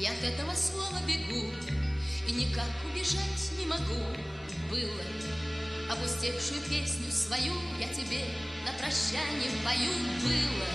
Я от этого слова бегу И никак убежать не могу. Было Опустевшую песню свою Я тебе на прощание пою. Было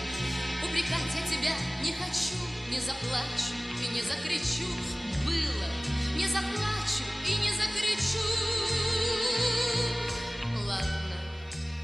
Упрекать я тебя не хочу Не заплачу и не закричу. Было Не заплачу и не закричу. Ладно,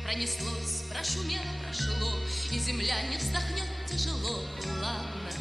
пронеслось, прошумело, прошло И земля не вздохнет тяжело. Ладно,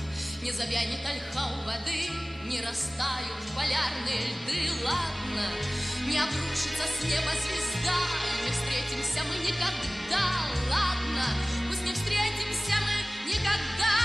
не завянет ольха у воды, не растают полярные льды, ладно, не обрушится с неба звезда, не встретимся мы никогда, ладно, пусть не встретимся мы никогда.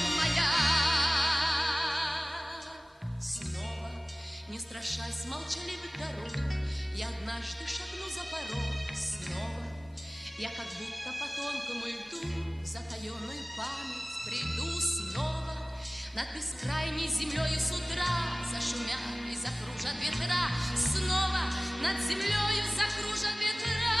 Над бескрайней землею с утра Зашумят и закружат ветра. Снова над землею закружат ветра.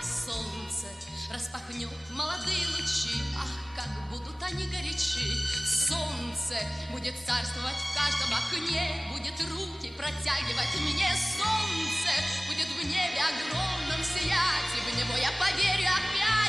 Солнце распахнет молодые лучи Ах, как будут они горячи. Солнце будет царствовать в каждом окне Будет руки протягивать мне. Солнце будет в небе огромном сиять И в него я поверю опять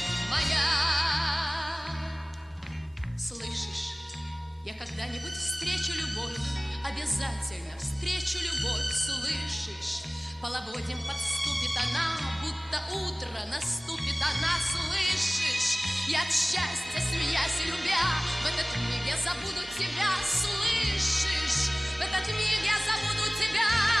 обязательно встречу любовь, слышишь? Половодьем подступит она, будто утро наступит она, слышишь? Я от счастья, смеясь и любя, в этот миг я забуду тебя, слышишь? В этот миг я забуду тебя.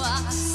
us.